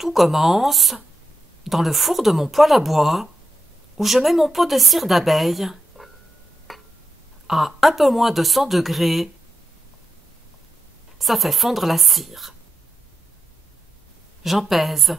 Tout commence dans le four de mon poêle à bois où je mets mon pot de cire d'abeille à un peu moins de 100 degrés. Ça fait fondre la cire. J'en pèse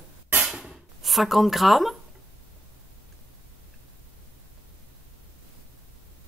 50 grammes.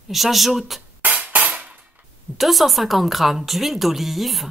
J'ajoute 250 grammes d'huile d'olive.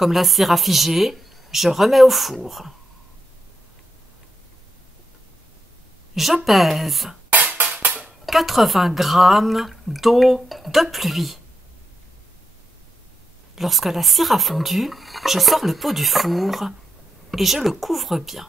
Comme la cire a figé, je remets au four. Je pèse 80 grammes d'eau de pluie. Lorsque la cire a fondu, je sors le pot du four et je le couvre bien.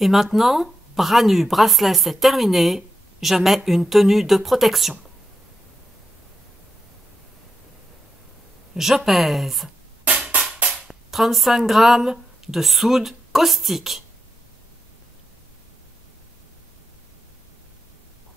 Et maintenant, bras nus, bracelet, c'est terminé, je mets une tenue de protection. Je pèse 35 grammes de soude caustique.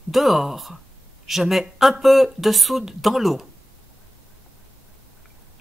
Dehors, je mets un peu de soude dans l'eau.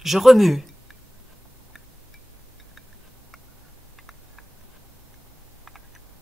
Je remue.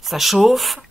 Ça chauffe.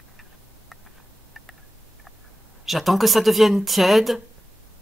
J'attends que ça devienne tiède,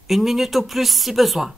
une minute ou plus si besoin.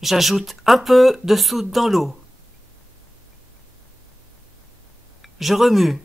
J'ajoute un peu de soude dans l'eau. Je remue.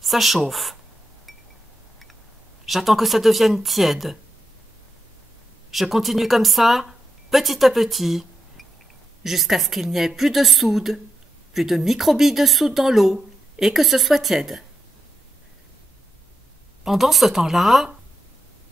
Ça chauffe. J'attends que ça devienne tiède. Je continue comme ça, petit à petit, jusqu'à ce qu'il n'y ait plus de soude, plus de microbilles de soude dans l'eau, et que ce soit tiède. Pendant ce temps-là,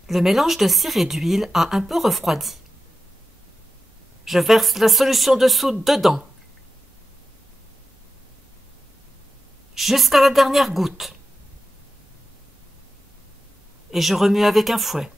le mélange de cire et d'huile a un peu refroidi. Je verse la solution de soude dedans. Jusqu'à la dernière goutte. Et je remue avec un fouet.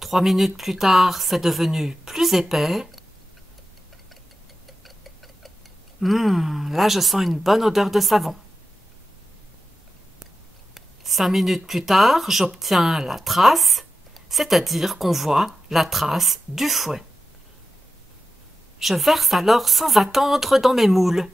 Trois minutes plus tard, c'est devenu plus épais. Hum, là je sens une bonne odeur de savon. Minutes plus tard, j'obtiens la trace, c'est-à-dire qu'on voit la trace du fouet. Je verse alors sans attendre dans mes moules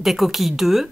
des coquilles d'œufs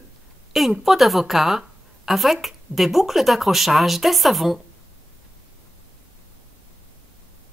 et une peau d'avocat avec des boucles d'accrochage, des savons.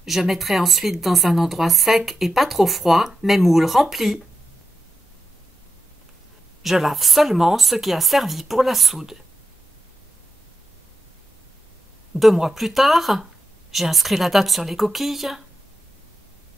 Je mettrai ensuite dans un endroit sec et pas trop froid mes moules remplis. Je lave seulement ce qui a servi pour la soude. Deux mois plus tard, j'ai inscrit la date sur les coquilles.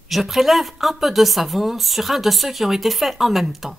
Je prélève un peu de savon sur un de ceux qui ont été faits en même temps.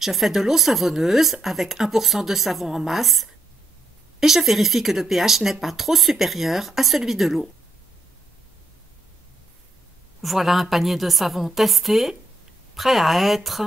Je fais de l'eau savonneuse avec 1% de savon en masse et je vérifie que le pH n'est pas trop supérieur à celui de l'eau. Voilà un panier de savon testé, prêt à être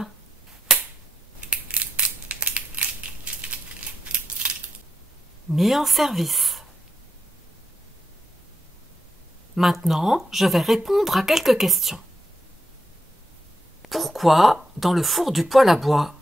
mis en service. Maintenant, je vais répondre à quelques questions. Pourquoi dans le four du poêle à bois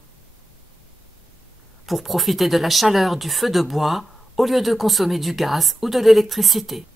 Pour profiter de la chaleur du feu de bois au lieu de consommer du gaz ou de l'électricité?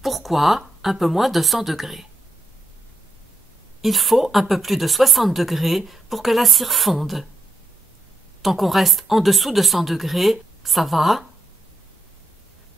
Pourquoi un peu moins de 100 degrés? Il faut un peu plus de 60 degrés pour que la cire fonde. Tant qu'on reste en dessous de 100 degrés, ça va?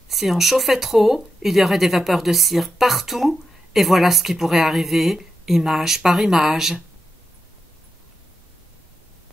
Si on chauffait trop, il y aurait des vapeurs de cire partout, et voilà ce qui pourrait arriver, image par image.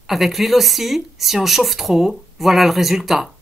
Avec l'huile aussi, si on chauffe trop, voilà le résultat.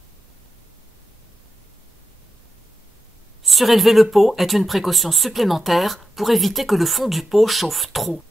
Surélever le pot est une précaution supplémentaire pour éviter que le fond du pot chauffe trop.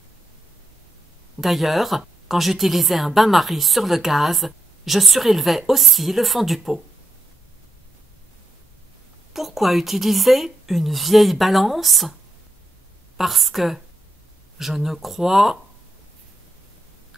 D'ailleurs, quand j'utilisais un bain-marie sur le gaz, je surélevais aussi le fond du pot. Pourquoi utiliser une vieille balance? Parce que je ne crois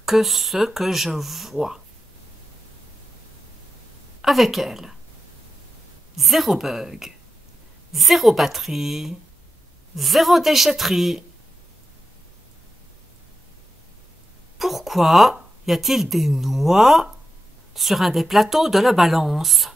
que ce que je vois. Avec elle, zéro bug, zéro batterie, zéro déchetterie. Pourquoi Y a-t-il des noix sur un des plateaux de la balance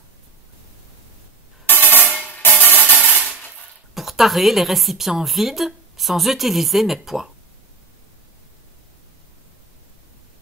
Pour tarer les récipients vides sans utiliser mes poids.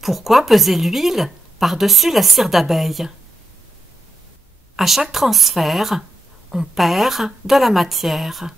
Pourquoi peser l'huile par-dessus la cire d'abeille? À chaque transfert, on perd de la matière.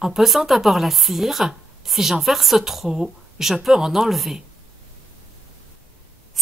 En pesant d'abord la cire, si j'en verse trop, je peux en enlever.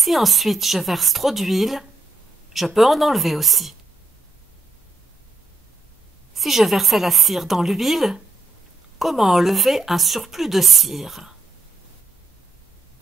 Si ensuite je verse trop d'huile, je peux en enlever aussi. Si je versais la cire dans l'huile, comment enlever un surplus de cire?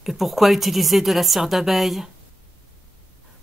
Et pourquoi utiliser de la cire d'abeille?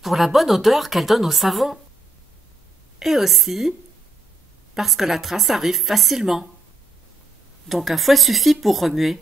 Pour la bonne odeur qu'elle donne au savon. Et aussi parce que la trace arrive facilement. Donc un fouet suffit pour remuer.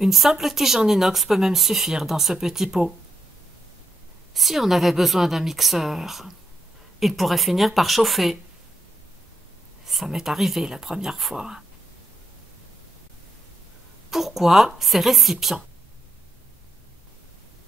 Une simple tige en inox peut même suffire dans ce petit pot. Si on avait besoin d'un mixeur, il pourrait finir par chauffer. Ça m'est arrivé la première fois. Pourquoi ces récipients?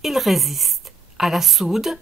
Ils résistent à la soude,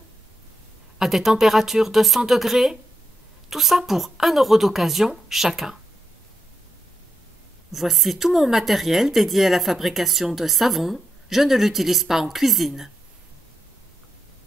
à des températures de 100 degrés, tout ça pour un euro d'occasion chacun. Voici tout mon matériel dédié à la fabrication de savon. Je ne l'utilise pas en cuisine.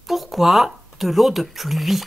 Pourquoi de l'eau de pluie?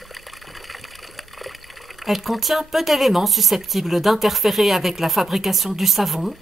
Elle contient peu d'éléments susceptibles d'interférer avec la fabrication du savon,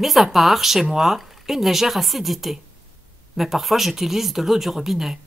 mis à part, chez moi, une légère acidité. Mais parfois j'utilise de l'eau du robinet.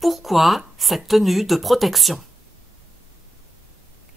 Pourquoi cette tenue de protection?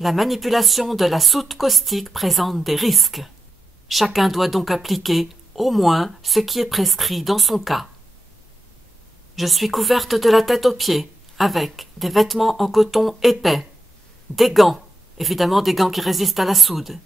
La manipulation de la soude caustique présente des risques. Chacun doit donc appliquer au moins ce qui est prescrit dans son cas. Je suis couverte de la tête aux pieds, avec des vêtements en coton épais, des gants, évidemment des gants qui résistent à la soude,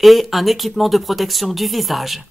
et un équipement de protection du visage.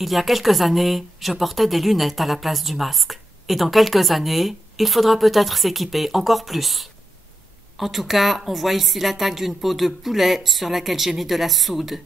Il y a quelques années, je portais des lunettes à la place du masque, et dans quelques années, il faudra peut-être s'équiper encore plus. En tout cas, on voit ici l'attaque d'une peau de poulet sur laquelle j'ai mis de la soude.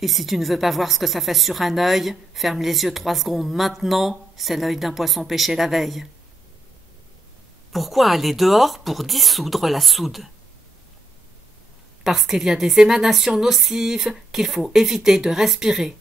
Et si tu ne veux pas voir ce que ça fait sur un œil, ferme les yeux trois secondes maintenant, c'est l'œil d'un poisson pêché la veille. Pourquoi aller dehors pour dissoudre la soude? Parce qu'il y a des émanations nocives qu'il faut éviter de respirer.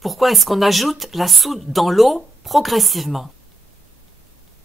Pourquoi est-ce qu'on ajoute la soude dans l'eau progressivement?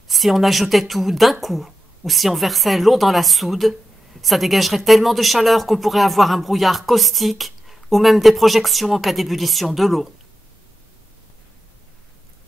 Si on ajoutait tout d'un coup, ou si on versait l'eau dans la soude, ça dégagerait tellement de chaleur qu'on pourrait avoir un brouillard caustique ou même des projections en cas d'ébullition de l'eau.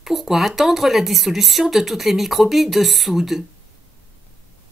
Pourquoi attendre la dissolution de toutes les microbilles de soude?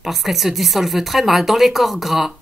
Parce qu'elles se dissolvent très mal dans les corps gras.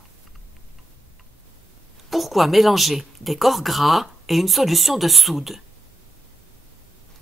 Pourquoi mélanger des corps gras et une solution de soude?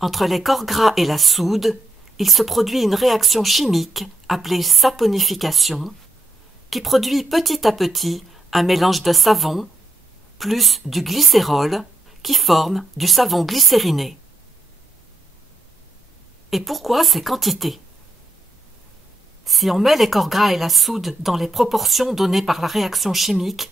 Entre les corps gras et la soude, il se produit une réaction chimique appelée saponification qui produit petit à petit un mélange de savon plus du glycérol qui forme du savon glycériné. Et pourquoi ces quantités? Si on met les corps gras et la soude dans les proportions données par la réaction chimique,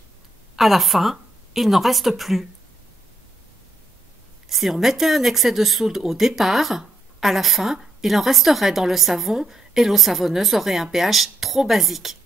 à la fin, il n'en reste plus. Si on mettait un excès de soude au départ, à la fin, il en resterait dans le savon et l'eau savonneuse aurait un pH trop basique.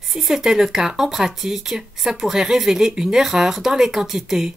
Si c'était le cas en pratique, ça pourrait révéler une erreur dans les quantités.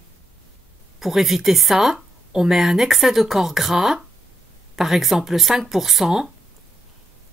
Pour éviter ça, on met un excès de corps gras, par exemple 5%.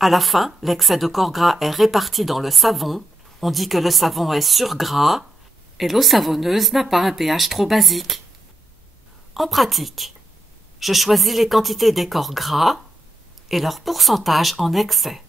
À la fin, l'excès de corps gras est réparti dans le savon. On dit que le savon est surgras et l'eau savonneuse n'a pas un pH trop basique. En pratique, je choisis les quantités des corps gras et leur pourcentage en excès.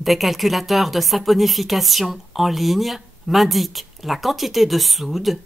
Des calculateurs de saponification en ligne m'indiquent la quantité de soude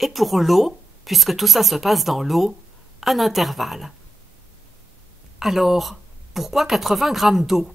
et pour l'eau, puisque tout ça se passe dans l'eau, un intervalle. Alors, pourquoi 80 grammes d'eau?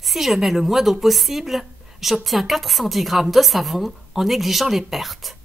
Si je mets le moins d'eau possible, j'obtiens 410 grammes de savon en négligeant les pertes.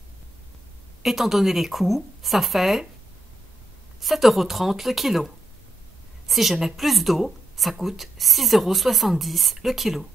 Étant donné les coûts, ça fait 7,30 euros le kilo. Si je mets plus d'eau, ça coûte 6,70 euros le kilo.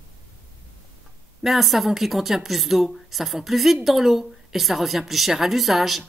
Mais un savon qui contient plus d'eau, ça fond plus vite dans l'eau et ça revient plus cher à l'usage.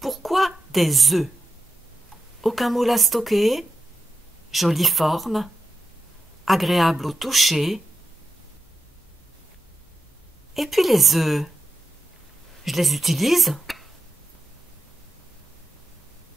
Pourquoi des œufs? Aucun moule à stocker Jolie forme? Agréable au toucher? Et puis les œufs? Je les utilise?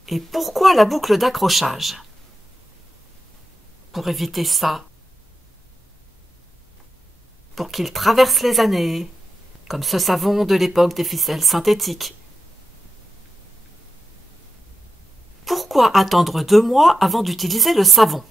Et pourquoi la boucle d'accrochage? Pour éviter ça. Pour qu'il traverse les années comme ce savon de l'époque des ficelles synthétiques. Pourquoi attendre deux mois avant d'utiliser le savon?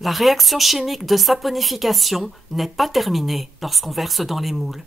La réaction chimique de saponification n'est pas terminée lorsqu'on verse dans les moules.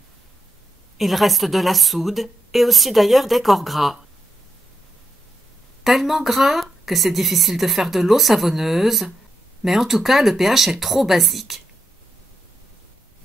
Il reste de la soude et aussi d'ailleurs des corps gras. Tellement gras que c'est difficile de faire de l'eau savonneuse, mais en tout cas le pH est trop basique.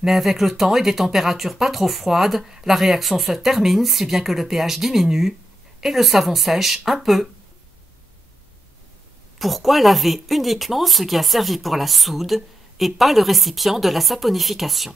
Mais avec le temps et des températures pas trop froides, la réaction se termine si bien que le pH diminue et le savon sèche un peu. Pourquoi laver uniquement ce qui a servi pour la soude et pas le récipient de la saponification?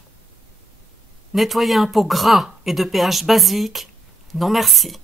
Nettoyer un pot gras et de pH basique? Non merci.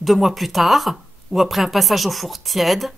Deux mois plus tard, ou après un passage au four tiède,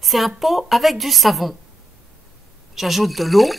c'est un pot avec du savon. J'ajoute de l'eau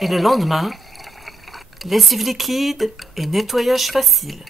et le lendemain, lessive liquide et nettoyage facile.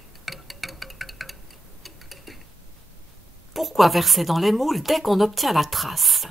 Pourquoi verser dans les moules dès qu'on obtient la trace?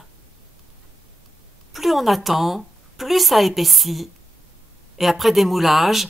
Plus on attend, plus ça épaissit, et après démoulage,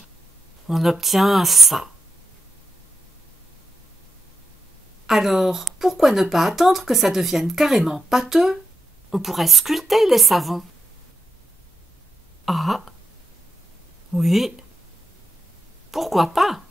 on obtient ça. Alors, pourquoi ne pas attendre que ça devienne carrément pâteux? On pourrait sculpter les savons. Ah, oui. Pourquoi pas?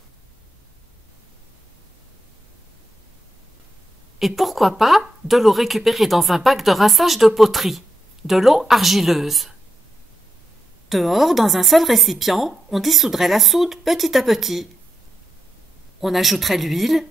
Et pourquoi pas de l'eau récupérée dans un bac de rinçage de poterie, de l'eau argileuse? Dehors, dans un seul récipient, on dissoudrait la soude petit à petit. On ajouterait l'huile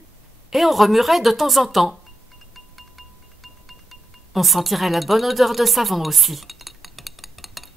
et on remuerait de temps en temps. On sentirait la bonne odeur de savon aussi.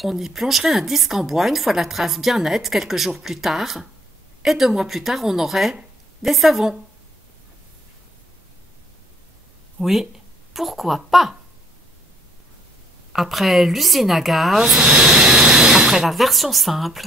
On y plongerait un disque en bois une fois la trace bien nette quelques jours plus tard, et deux mois plus tard on aurait des savons. Oui, pourquoi pas? Après l'usine à gaz, après la version simple,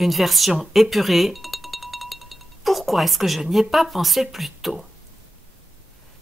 une version épurée, est-ce que je n'y ai pas pensé plus tôt?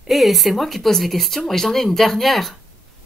Et c'est moi qui pose les questions et j'en ai une dernière.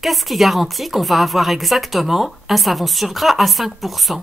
Qu'est-ce qui garantit qu'on va avoir exactement un savon sur gras à 5%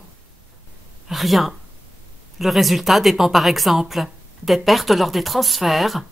Rien. Le résultat dépend par exemple des pertes lors des transferts,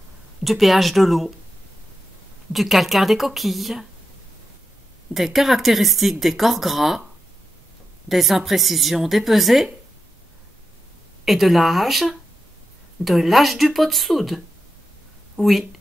du pH de l'eau, du calcaire des coquilles, des caractéristiques des corps gras, des imprécisions des pesées et de l'âge, de l'âge du pot de soude. Oui,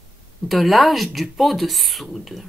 de l'âge du pot de soude.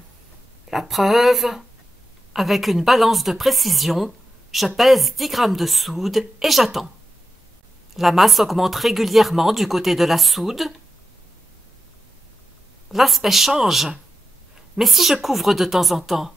La preuve Avec une balance de précision, je pèse 10 grammes de soude et j'attends. La masse augmente régulièrement du côté de la soude. L'aspect change. Mais si je couvre de temps en temps,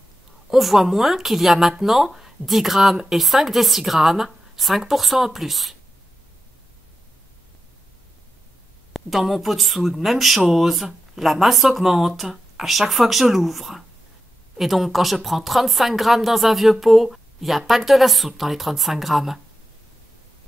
on voit moins qu'il y a maintenant 10 grammes et 5 décigrammes, 5% en plus. Dans mon pot de soude, même chose. La masse augmente à chaque fois que je l'ouvre. Et donc, quand je prends 35 grammes dans un vieux pot, il n'y a pas que de la soupe dans les 35 grammes.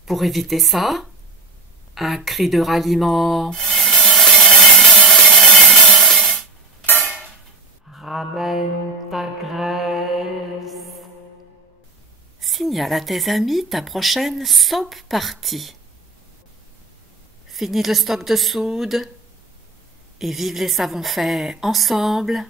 Pour éviter ça, un cri de ralliement. Ramène ta graisse. Signale à tes amis ta prochaine soap partie. Finis le stock de soude et vive les savons faits ensemble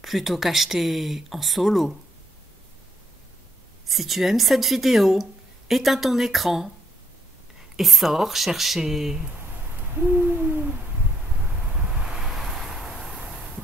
plutôt qu'acheter en solo. Si tu aimes cette vidéo, éteins ton écran et sors chercher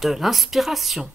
de l'inspiration.